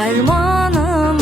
Fermanım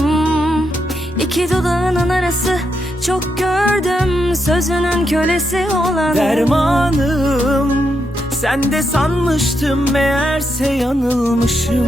iki dudağının arası Çok gördüm. Sözünün kölesi olan Dermanım Sen de sanmıştım meğerse yanılmışım.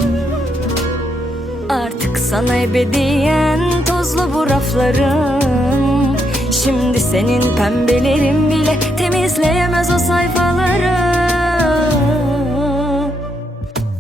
Artık sana ebediyen tozlu bu rafların Şimdi senin pembelerin bile temizleyemez o sayfaları.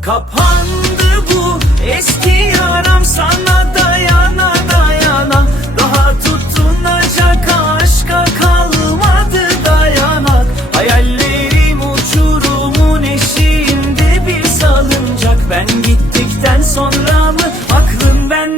Kapandı bu eski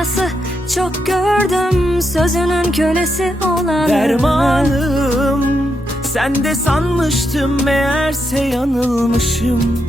dudağının arası Çok gördüm. Sözünün kölesi olan Dermanım Sen de sanmıştım meğerse yanılmışım.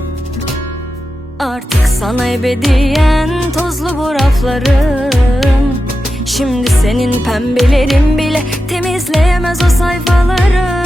Artık sana ebediyen tozlu bu raflarım. Şimdi senin pembelerin bile temizleyemez o sayfaları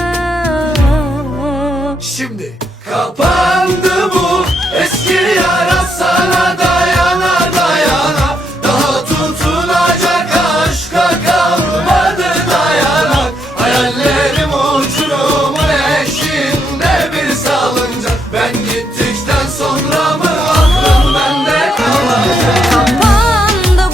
Şimdi kapandı bu eski yara sana dayana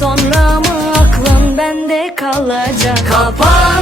sonra mı aklın bende kalacak? Eski